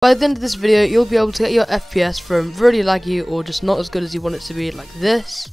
By the end of this video, you'll be able to get your FPS from really laggy or just not as good as you want it to be like this,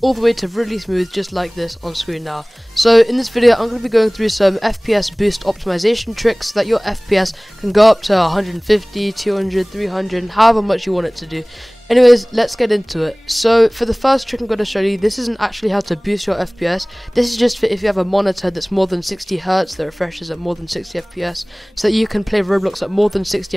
all the way to really smooth just like this on screen now. So in this video I'm going to be going through some FPS boost optimization tricks so that your FPS can go up to 150, 200, 300, however much you want it to do. Anyways, let's get into it. So, for the first trick I'm going to show you, this isn't actually how to boost your FPS. This is just for if you have a monitor that's more than 60 Hz that refreshes at more than 60 FPS, so that you can play Roblox at more than 60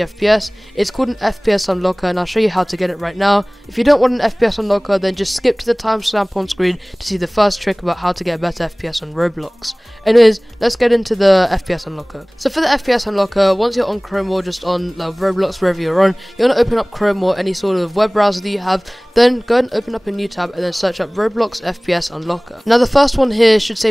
FPS. It's called an FPS unlocker, and I'll show you how to get it right now. If you don't want an FPS unlocker, then just skip to the timestamp on screen to see the first trick about how to get better FPS on Roblox. Anyways, let's get into the FPS unlocker. So for the FPS unlocker, once you're on Chrome or just on like, Roblox, wherever you're on, you want to open up Chrome or any sort of web browser browser that you have, then go and open up a new tab and then search up Roblox FPS Unlocker. Now the first one here should say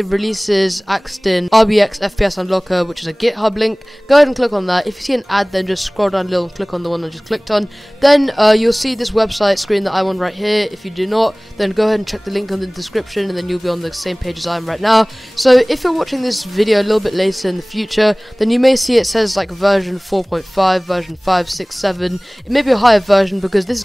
releases Axton RBX FPS Unlocker, which is a GitHub link. Go ahead and click on that. If you see an ad, then just scroll down a little and click on the one I just clicked on. Then uh, you'll see this website screen that I'm on right here. If you do not, then go ahead and check the link in the description and then you'll be on the same page as I am right now. So if you're watching this video a little bit later in the future, then you may see it says like version 4.5, version 567. It may be a higher version because this is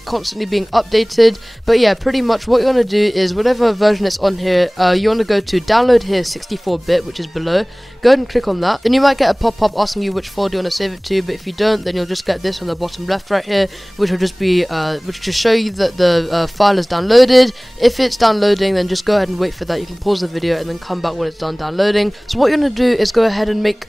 constantly constantly being updated. But yeah, pretty much what you want to do is whatever version it's on here, uh, you want to go to download here 64-bit, which is below. Go ahead and click on that. Then you might get a pop-up asking you which folder you want to save it to. But if you don't, then you'll just get this on the bottom left right here, which will just be uh, which will show you that the uh, file is downloaded. If it's downloading, then just go ahead and wait for that. You can pause the video and then come back when it's done downloading. So what you're going to do is go ahead and make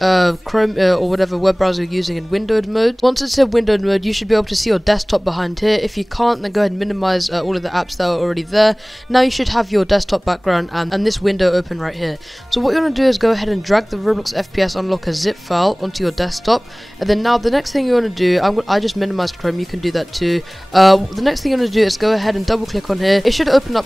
uh, Chrome uh, or whatever web browser you're using in windowed mode. Once it's in windowed mode, you should be able to see your desktop behind here. If you can't, then go ahead and minimize uh, all of the apps that are already there. Now you should have your desktop background and, and this window open right here. So what you want to do is go ahead and drag the Roblox FPS Unlocker zip file onto your desktop. And then now the next thing you want to do, I'm, I just minimized Chrome, you can do that too. Uh, the next thing you want to do is go ahead and double click on here. It should open up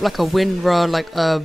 like a WinRAR, like a uh,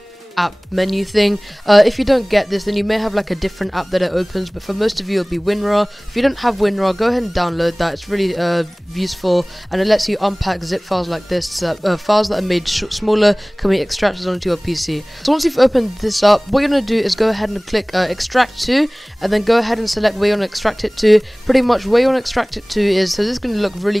app menu thing. Uh, if you don't get this, then you may have like a different app that it opens, but for most of you, it'll be WinRAR. If you don't have WinRAR, go ahead and download that. It's really uh, useful, and it lets you unpack zip files like this. So, uh, files that are made smaller can be extracted onto your PC. So once you've opened this up, what you're gonna do is go ahead and click uh, extract to, and then go ahead and select where you want to extract it to. Pretty much where you want to extract it to is so this is gonna look really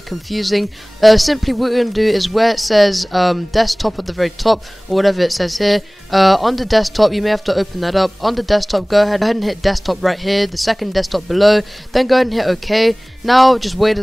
confusing. Uh, simply what you're gonna do is where it says um, desktop at the very top or whatever it says here. Uh, on the desktop, you may have to open that up. On the desktop, go ahead, and hit desktop right here, the second desktop below. Then go ahead and hit OK. Now, just wait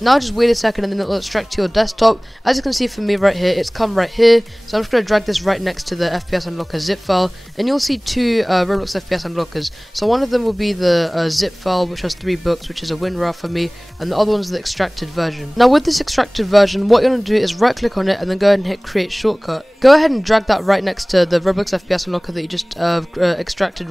now just wait a second and then it'll extract to your desktop. As you can see for me right here, it's come right here. So I'm just going to drag this right next to the FPS Unlocker zip file. And you'll see two uh, Roblox FPS Unlockers. So one of them will be the uh, zip file, which has three books, which is a WinRAR for me. And the other one's the extracted version. Now with this extracted version, what you're going to do is right click on it and then go ahead and hit create shortcut. Go ahead and drag that right next to the Roblox FPS Unlocker that you just uh, uh, extracted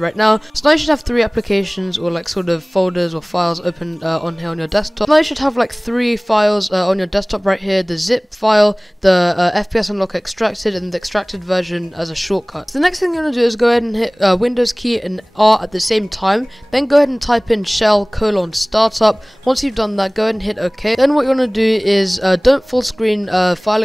right now. So now you should have three applications or like sort of folders or files open uh, on here on your desktop. Now you should have like three three files uh, on your desktop right here the zip file, the uh, FPS unlock extracted, and the extracted version as a shortcut. So the next thing you're going to do is go ahead and hit uh, Windows key and R at the same time. Then go ahead and type in shell colon startup. Once you've done that, go ahead and hit OK. Then what you want to do is uh, don't full screen uh, File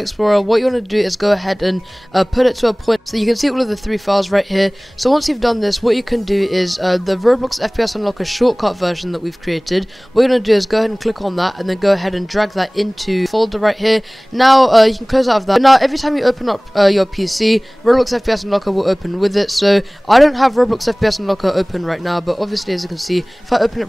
Explorer. What you want to do is go ahead and uh, put it to a point so you can see all of the three files right here. So once you've done this, what you can do is the Roblox FPS Unlocker shortcut version that we've created. What you're going to do is go ahead and click on that and then go ahead ahead and drag that into folder right here. Now uh, you can close out of that. Now every time you open up uh, your PC, Roblox FPS Unlocker will open with it. So I don't have Roblox FPS Unlocker open right now, but obviously as you can see, if I open it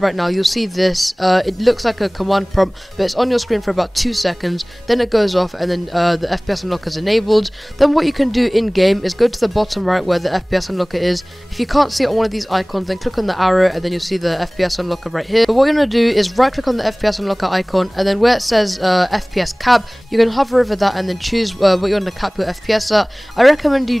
right now, you'll see this. Uh, it looks like a command prompt, but it's on your screen for about two seconds. Then it goes off, and then uh, the FPS Unlocker is enabled. Then what you can do in game is go to the bottom right where the FPS Unlocker is. If you can't see it on one of these icons, then click on the arrow, and then you'll see the FPS Unlocker right here. But what you're gonna do is right click on the FPS Unlocker icon, and then where it says uh, FPS cap, you can hover over that and then choose uh, what you want to cap your FPS at. I recommend you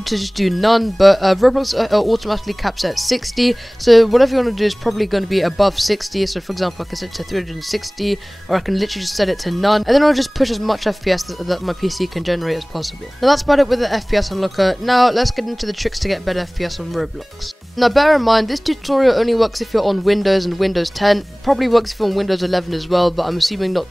to just do none, but uh, Roblox uh, automatically caps at 60, so whatever you want to do is probably going to be above 60. So for example, I can set it to 360, or I can literally just set it to none, and then I'll just push as much FPS that, that my PC can generate as possible. Now that's about it with the FPS unlocker. Now let's get into the tricks to get better FPS on Roblox. Now bear in mind, this tutorial only works if you're on Windows and Windows 10. Probably works if you're on Windows 11 as well, but I'm assuming not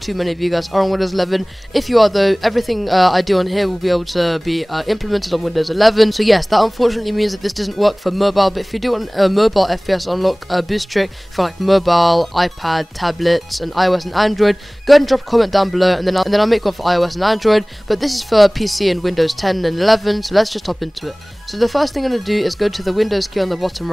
too many of you guys are on Windows 11. If you are though, everything uh, I do on here will be able to be uh, implemented on Windows 11. So yes, that unfortunately means that this doesn't work for mobile, but if you do want a mobile FPS unlock uh, boost trick for like mobile, iPad, tablets, and iOS and Android, go ahead and drop a comment down below, and then I'll, and then I'll make one for iOS and Android. But this is for PC and Windows 10 and 11, so let's just hop into it. So the first thing I'm going to do is go to the Windows key on the bottom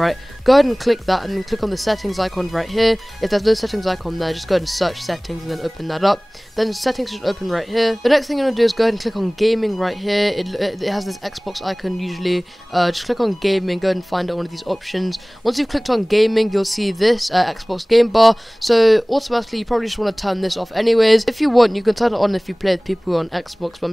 right, go ahead and click that and then click on the settings icon right here. If there's no settings icon there, just go ahead and search settings and then open that up. Then settings should open right here. The next thing I'm going to do is go ahead and click on gaming right here. It, it, it has this Xbox icon usually. Uh, just click on gaming, go ahead and find out one of these options. Once you've clicked on gaming, you'll see this uh, Xbox game bar. So automatically you probably just want to turn this off anyways. If you want, you can turn it on if you play with people on Xbox, but I'm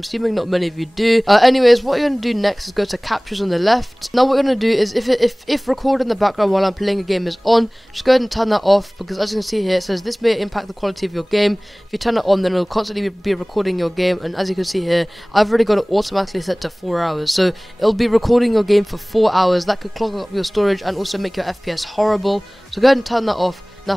assuming not many of you do. Uh, anyways, what you're going to do next is go to captures on the left. Now what you're going to do is if, it, if, if record in the background while I'm playing a game is on, just go ahead and turn that off because as you can see here, it says this may impact the quality of your game. If you turn it on, then it'll constantly be recording your game. And as you can see here, I've already got it automatically set to 4 hours. So it'll be recording your game for 4 hours. That could clog up your storage and also make your FPS horrible. So go ahead and turn that off. Now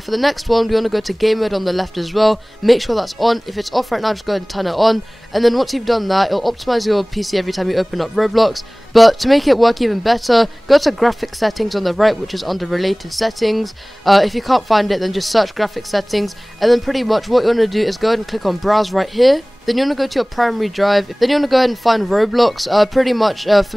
for the next one, we want to go to game mode on the left as well. Make sure that's on. If it's off right now, just go ahead and turn it on. And then once you've done that, it'll optimize your PC every time you open up Roblox. But to make it work even better, go to graphic settings on the right, which is under related settings. Uh, if you can't find it, then just search graphic settings. And then pretty much what you want to do is go ahead and click on browse right here. Then you want to go to your primary drive. Then you want to go ahead and find Roblox. Uh, pretty much, uh, for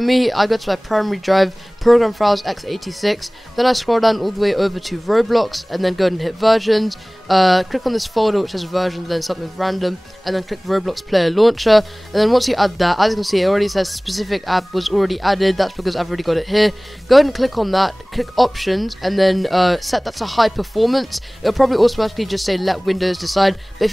me, I go to my primary drive, program files x86. Then I scroll down all the way over to Roblox, and then go ahead and hit versions. Uh, click on this folder which has versions, then something random, and then click Roblox Player Launcher. And then once you add that, as you can see, it already says specific app was already added. That's because I've already got it here. Go ahead and click on that. Click Options, and then uh, set that to high performance. It'll probably automatically just say let Windows decide. But if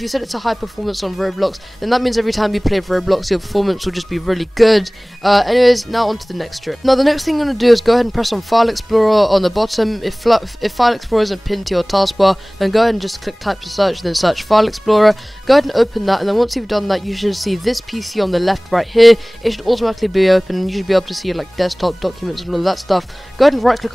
you set it to high performance on Roblox, then that means every time you play Roblox, your performance will just be really good. Uh, anyways, now on to the next trick. Now the next thing I'm going to do is go ahead and press on File Explorer on the bottom. If, if File Explorer isn't pinned to your taskbar, then go ahead and just click Type to Search, then search File Explorer. Go ahead and open that, and then once you've done that, you should see this PC on the left right here. It should automatically be open, and you should be able to see like desktop documents and all that stuff. Go ahead and right click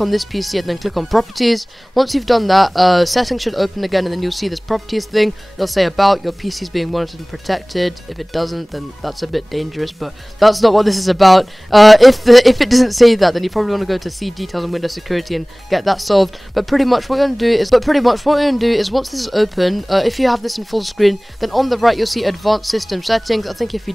on this PC and then click on Properties. Once you've done that, uh, settings should open again, and then you'll see this Properties thing. It'll say about your PC's being monitored and protected. If it doesn't, then that's a bit dangerous, but that's not what this is about. Uh, if the, if it doesn't say that, then you probably want to go to see details on Windows security and get that solved. But pretty much what you're gonna do is, but pretty much what you're gonna do is once this is open, uh, if you have this in full screen, then on the right you'll see advanced system settings. I think if you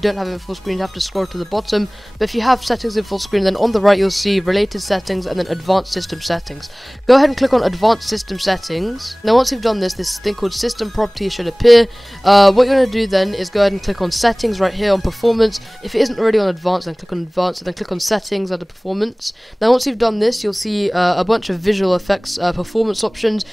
don't have it in full screen, you have to scroll to the bottom. But if you have settings in full screen, then on the right you'll see related settings and then advanced system settings. Go ahead and click on advanced system settings. Now once you've done this, this thing called system properties should appear. Uh, what you're gonna do then is go ahead and click on settings right here on performance. If it isn't already on advanced, then click on advanced and then click on settings under performance. Now once you've done this, you'll see uh, a bunch of visual effects uh, performance options.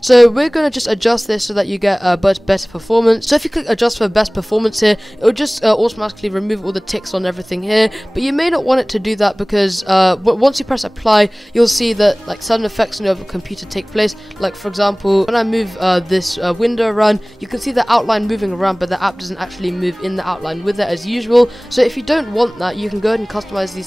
So we're going to just adjust this so that you get uh, better performance. So if you click adjust for best performance here, it will just uh, automatically remove all the ticks on everything here. But you may not want it to do that because uh, once you press apply, you'll see that like sudden effects on your computer take place. Like for example, when I move uh, this window around, you can see the outline moving around, but the app doesn't actually move in the outline with it as usual. So if you don't want that, you can go ahead and customize these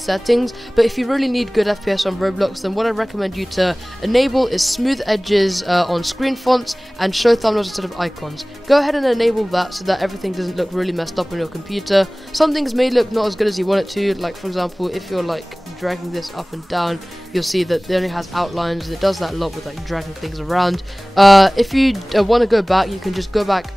settings. But if you really need good FPS on Roblox, then what I recommend you to enable is smooth edges uh, on screen fonts and show thumbnails instead of icons. Go ahead and enable that so that everything doesn't look really messed up on your computer. Some things may look not as good as you want it to, like for example, if you're like dragging this up and down, you'll see that it only has outlines. It does that a lot with like dragging things around. Uh, if you uh, want to go back, you can just go back,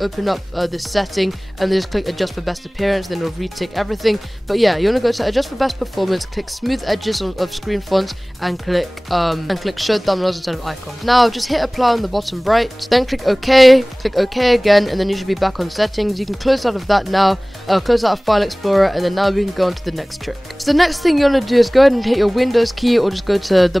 open up uh, this setting, and then just click adjust for best appearance. Then it'll retick everything. But yeah, you want to go to adjust for best performance, click smooth edges of, of screen fonts, and click um, and click show thumbnails instead of icons. Now just hit apply on the bottom right, then click OK, click OK again, and then you should be back on settings. You can close out of that now, uh, close out of File Explorer, and then now we can go on to the next trick. So the next thing you want to do is go ahead and hit your Windows key, or just go to the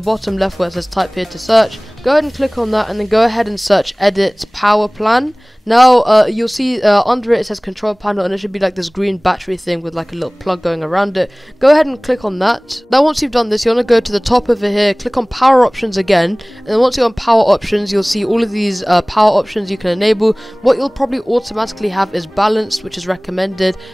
bottom left where it says type here to search. Go ahead and click on that and then go ahead and search edit power plan. Now uh, you'll see uh, under it it says control panel and it should be like this green battery thing with like a little plug going around it. Go ahead and click on that. Now once you've done this, you want to go to the top over here, click on power options again, and then once you're on power options, you'll see all of these uh, power options you can enable. What you'll probably automatically have is balanced, which is recommended,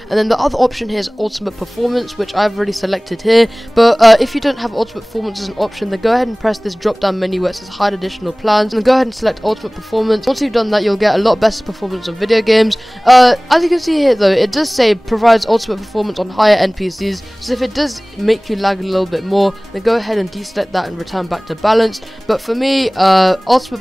and then the other option here is ultimate performance, which I've already selected here. But uh, if you don't have ultimate performance as an option, then go ahead and press this drop down menu where it says hide additional plans, and go ahead and select ultimate performance. Once you've done that, you'll get a lot better performance on video games. Uh, as you can see here though, it does say provides ultimate performance on higher end PCs, so if it does make you lag a little bit more, then go ahead and deselect that and return back to balanced. But for me, uh, ultimate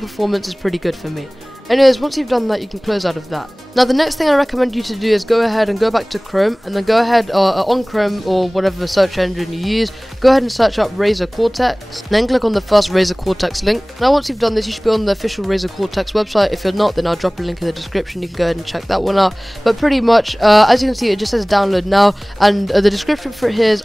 performance is pretty good for me. Anyways, once you've done that, you can close out of that. Now, the next thing I recommend you to do is go ahead and go back to Chrome, and then go ahead uh, on Chrome or whatever search engine you use, go ahead and search up Razer Cortex, then click on the first Razer Cortex link. Now, once you've done this, you should be on the official Razer Cortex website. If you're not, then I'll drop a link in the description. You can go ahead and check that one out. But pretty much, uh, as you can see, it just says download now, and uh, the description for it here is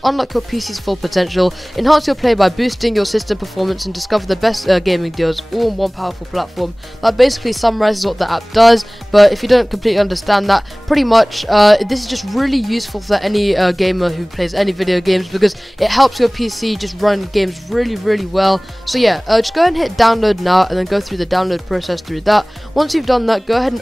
unlock your PC's full potential, enhance your play by boosting your system performance, and discover the best uh, gaming deals all on one powerful platform. That basically summarizes what the app does, but if you don't completely understand that, pretty much uh, this is just really useful for any uh, gamer who plays any video games because it helps your PC just run games really, really well. So yeah, uh, just go ahead and hit download now and then go through the download process through that. Once you've done that, go ahead and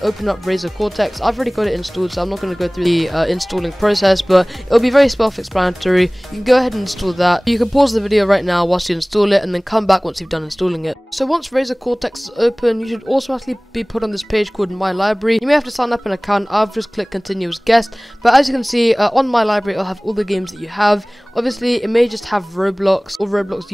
open up Razer Cortex. I've already got it installed, so I'm not going to go through the uh, installing process, but it'll be very self-explanatory. You can go ahead and install that. You can pause the video right now whilst you install it and then come back once you've done installing it. So once Razer Cortex is open, you should automatically be put on this page called My Library. You may have to sign up an account. I've just clicked Continue as Guest. But as you can see, uh, on My Library, it'll have all the games that you have. Obviously, it may just have Roblox or Roblox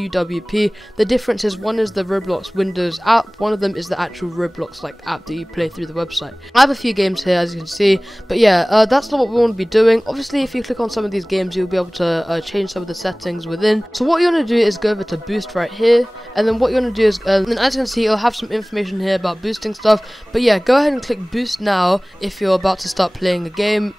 UWP. The difference is one is the Roblox Windows app. One of them is the actual Roblox like app that you play through the website. I have a few games here, as you can see. But yeah, uh, that's not what we want to be doing. Obviously, if you click on some of these games, you'll be able to uh, change some of the settings within. So what you want to do is go over to Boost right here. And then what you want to do is, uh, and as you can see, it'll have some information here about boosting stuff. But yeah, go ahead and click boost now if you're about to start playing a game.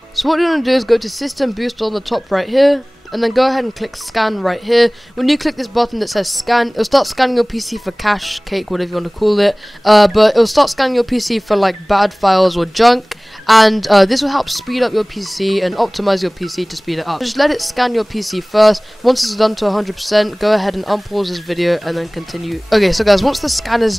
So what you want to do is go to system boost on the top right here and then go ahead and click scan right here. When you click this button that says scan, it'll start scanning your PC for cache, cake, whatever you want to call it. Uh, but it'll start scanning your PC for like bad files or junk and uh, this will help speed up your PC and optimize your PC to speed it up. Just let it scan your PC first. Once it's done to 100%, go ahead and unpause this video and then continue. Okay, so guys, once the scan is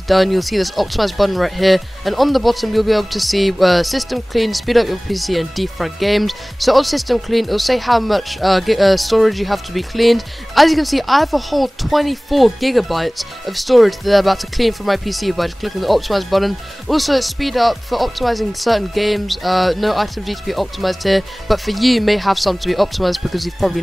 done, you'll see this optimize button right here, and on the bottom you'll be able to see uh, system clean, speed up your PC, and defrag games. So on system clean, it'll say how much uh, uh, storage you have to be cleaned. As you can see, I have a whole 24 gigabytes of storage that I'm about to clean from my PC by just clicking the optimize button. Also, speed up for optimizing certain games uh, no items need to be optimized here, but for you, may have some to be optimized because you've probably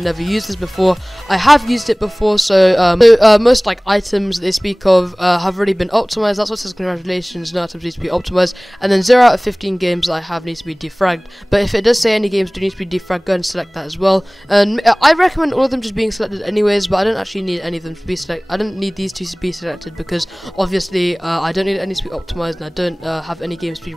never used this before. I have used it before, so, um, so uh, most like items they speak of uh, have already been optimized. That's what says congratulations, no items need to be optimized. And then 0 out of 15 games I have need to be defragged. But if it does say any games do need to be defragged, go and select that as well. And uh, I recommend all of them just being selected anyways, but I don't actually need any of them to be selected. I don't need these two to be selected because obviously uh, I don't need any to be optimized and I don't uh, have any games to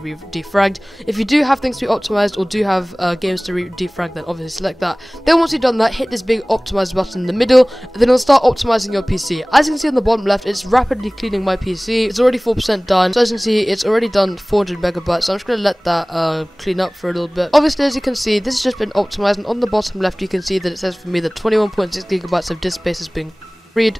be defragged. If you do have things to be optimized or do have uh, games to defrag, then obviously select that. Then once you've done that, hit this big optimize button in the middle, and then it'll start optimizing your PC. As you can see on the bottom left, it's rapidly cleaning my PC. It's already 4% done. So as you can see, it's already done 400 megabytes. So I'm just going to let that uh, clean up for a little bit. Obviously, as you can see, this has just been optimized, and on the bottom left, you can see that it says for me that 21.6 gigabytes of disk space has been freed.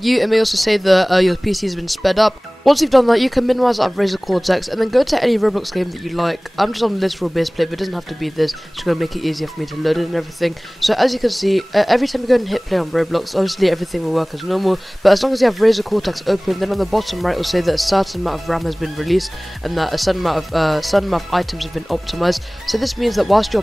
You, it may also say that uh, your PC has been sped up. Once you've done that, you can minimize that Razer Cortex and then go to any Roblox game that you like. I'm just on literal base play, but it doesn't have to be this. It's going to make it easier for me to load it and everything. So as you can see, uh, every time you go and hit play on Roblox, obviously everything will work as normal. But as long as you have Razer Cortex open, then on the bottom right will say that a certain amount of RAM has been released and that a certain amount of uh, certain amount of items have been optimized. So this means that whilst you're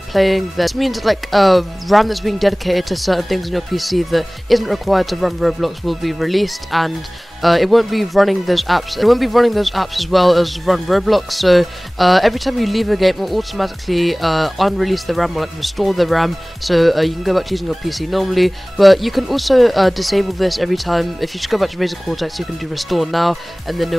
playing, this means that like uh, RAM that's being dedicated to certain things in your PC that isn't required to run Roblox will be released and uh, it won't be running those apps. It won't be running those apps as well as run Roblox. So uh, every time you leave a game, it will automatically uh, unrelease the RAM or like restore the RAM. So uh, you can go back to using your PC normally. But you can also uh, disable this every time. If you just go back to Razer Cortex, you can do restore now, and then it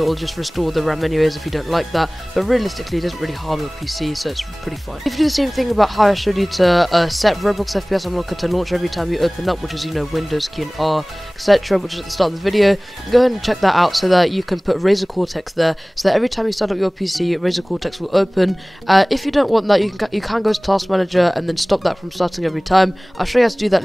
will just restore the RAM anyways if you don't like that. But realistically, it doesn't really harm your PC, so it's pretty fine. If you do the same thing about how I showed you to uh, set Roblox FPS unlocker to launch every time you open up, which is you know Windows key and R, etc., which is at the start of the video, go ahead and check that out so that you can put Razer Cortex there, so that every time you start up your PC, Razer Cortex will open. Uh, if you don't want that, you can you can go to Task Manager and then stop that from starting every time. I'll show you how to do that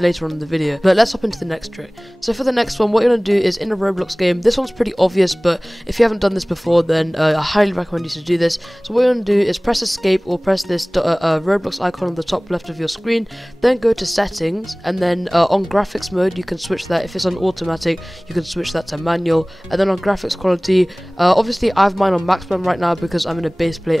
later on in the video. But let's hop into the next trick. So for the next one, what you're gonna do is in a Roblox game. This one's pretty obvious, but if you haven't done this before, then uh, I highly recommend you to do this. So what you're gonna do is press Escape or press this uh, uh, Roblox icon on the top left of your screen. Then go to Settings, and then uh, on Graphics mode, you can switch that. If it's on automatic, you can switch that to manual. And then on graphics quality, uh, obviously I have mine on maximum right now because I'm in a base plate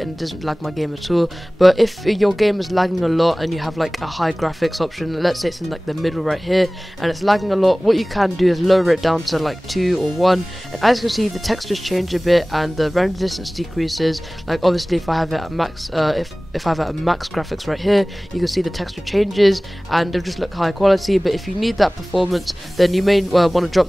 and it doesn't lag my game at all. But if your game is lagging a lot and you have like a high graphics option, let's say it's in like the middle right here, and it's lagging a lot, what you can do is lower it down to like 2 or 1. And as you can see, the textures change a bit and the render distance decreases. Like obviously if I have it at max, uh, if, if I have it at max graphics right here, you can see the texture changes and it'll just look high quality. But if you need that performance, then you may uh, want to drop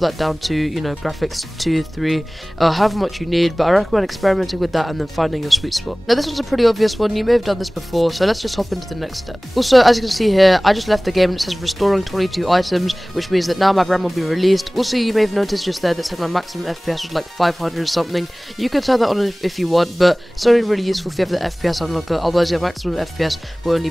that down to, you know, graphics 2, 3, uh, however much you need. But I recommend experimenting with that and then finding your sweet spot. Now this one's a pretty obvious one, you may have done this before, so let's just hop into the next step. Also, as you can see here, I just left the game and it says restoring 22 items, which means that now my RAM will be released. Also, you may have noticed just there that said my maximum FPS was like 500 or something. You can turn that on if you want, but it's only really useful if you have the FPS unlocker, otherwise your maximum FPS will only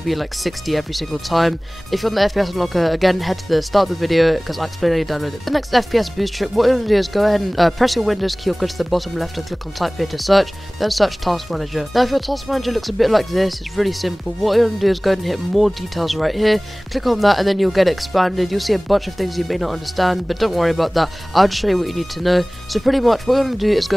be like 60 every single time. If you're on the FPS unlocker, again, head to the start of the video, because I explain how you download it. The next FPS boost trick, what you're going to do is go ahead and uh, press your Windows key or go to the bottom left and click on type here to search, then search Task Manager. Now if your Task Manager looks a bit like this, it's really simple. What you're going to do is go ahead and hit more details right here, click on that and then you'll get expanded. You'll see a bunch of things you may not understand, but don't worry about that. I'll just show you what you need to know. So pretty much what you're going to do is go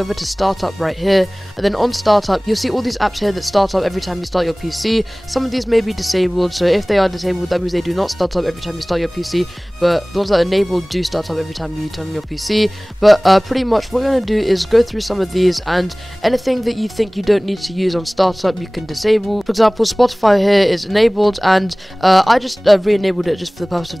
over to Startup right here, and then on Startup, you'll see all these apps here that start up every time you start your PC. Some of these may be disabled, so if they are disabled, that means they do not start up every time you start your PC, but the ones that are enabled do start up every time you turn on your PC. But uh, pretty much what we're going to do is go through some of these, and anything that you think you don't need to use on startup, you can disable. For example, Spotify here is enabled, and uh, I just uh, re-enabled it just for the purpose of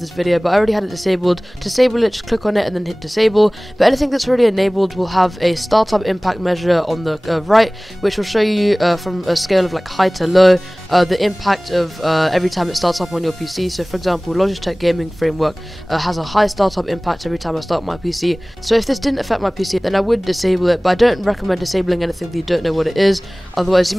this video, but I already had it disabled. Disable it, just click on it and then hit disable. But anything that's already enabled will have a startup impact measure on the uh, right, which will show you uh, from a scale of like high to low uh, the impact of uh, every time it starts up on your PC. So, for example, Logitech Gaming Framework uh, has a high startup impact every time I start my PC. So, if this didn't affect my PC, then I would disable it. But I don't recommend disabling anything that you don't know what it is. Otherwise, you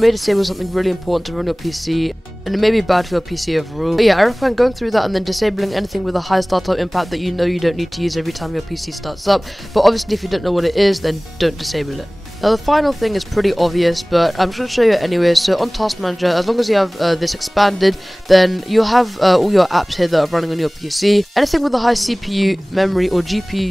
may disable something really important to run your PC and it may be bad for your PC overall. But yeah, I recommend going through that and then disabling anything with a high startup impact that you know you don't need to use every time your PC starts up. But obviously, if you don't know what it is, then don't disable it. Now the final thing is pretty obvious, but I'm just going to show you anyway. So on Task Manager, as long as you have uh, this expanded, then you'll have uh, all your apps here that are running on your PC. Anything with a high CPU, memory, or GPU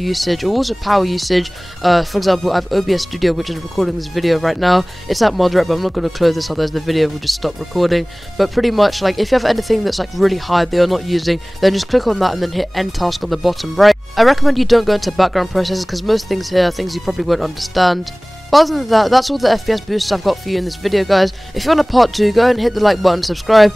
usage, or also power usage. Uh, for example, I have OBS Studio, which is recording this video right now. It's at moderate, but I'm not going to close this, otherwise the video will just stop recording. But pretty much, like if you have anything that's like really high that you're not using, then just click on that and then hit End Task on the bottom right. I recommend you don't go into background processes because most things here are things you probably won't understand. But other than that, that's all the FPS boosts I've got for you in this video, guys. If you want a part 2, go and hit the like button, subscribe,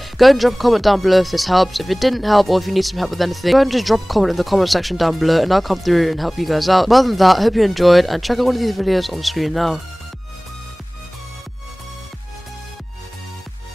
go and drop a comment down below if this helps. If it didn't help or if you need some help with anything, go and just drop a comment in the comment section down below and I'll come through and help you guys out. But other than that, hope you enjoyed and check out one of these videos on screen now.